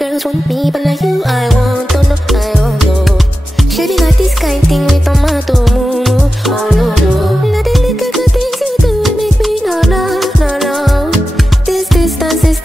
girls want me, but like you I want, oh don't know, I oh don't know Should be not this kind thing with all my